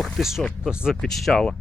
Ох ти що, то запіщало.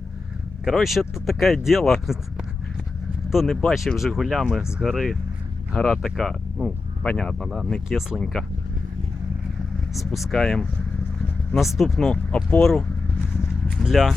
Коротше, то таке діло. Хто не бачив Жигулями з гори, гора така, ну, понятно, да? не кисленька. Спускаємо наступну опору для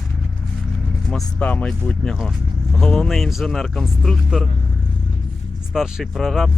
моста майбутнього. Головний інженер-конструктор, старший прораб,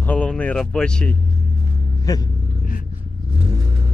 головний робочий.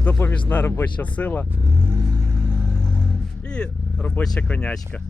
Допоміжна робоча сила і робоча конячка.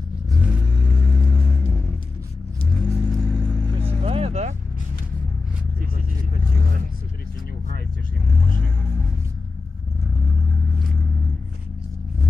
Сідає, да? Тихо, тихо, тихо. Смотрите, не уграйте же ему машину.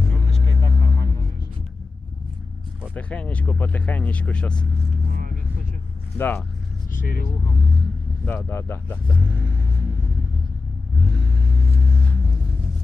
Крылышко и так нормально лежит. Потихенечку, потихенечку зараз. А, він хоче. Да, Шире угол. да, да, да, да, да.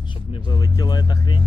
Щоб не вилетіла эта хрень.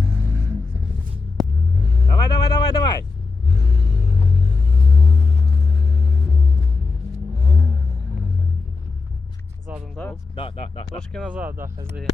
Задом, да? Да, да, да. да. Трошки назад, да, хай здає.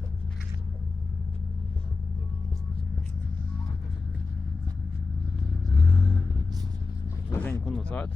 Легенько назад.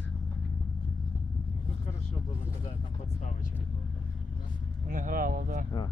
Ну тут хорошо было, когда там подставочка была. Не грала, да. А.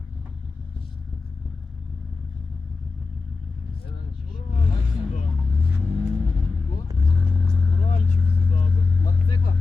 Уральчик сюда бы. Мотоцикла?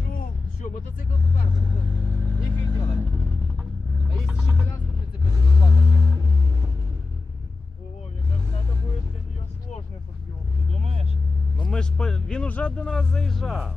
він уже один раз заїжджав.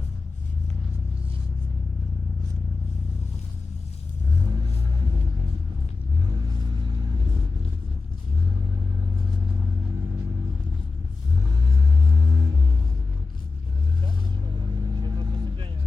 Не затягнеш, що ли? Чи просто сцепління?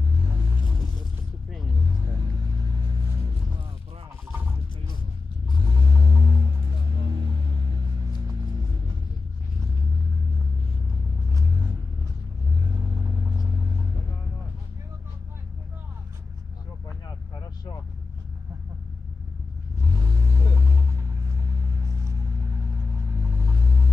Просто ступені не пускає. А, правильно, ти тут серйозно. Все понятно, хорошо.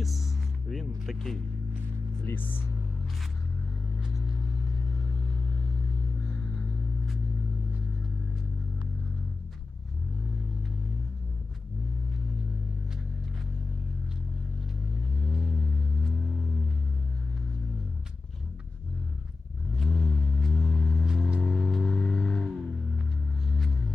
Ліс, він такий ліс.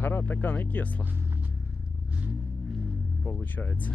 Гора така не кисла. Получається.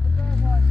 Такая.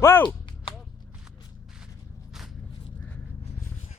Вау!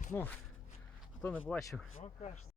Ну, хто не бачив, Ну.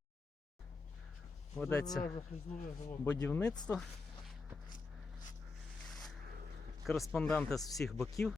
Ведеться будівництво. Кореспонденти з всіх боків.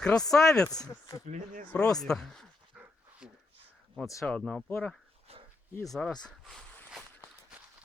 Красавець! Просто. От ще одна опора. І зараз.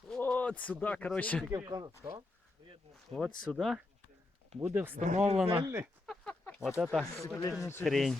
От сюди, коротше. От сюди буде встановлена от ця хрень.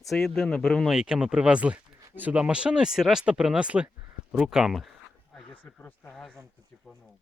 Це єдине бревно, яке ми привезли сюди машиною, всі решта принесли руками. А если просто газом, то типа, ну,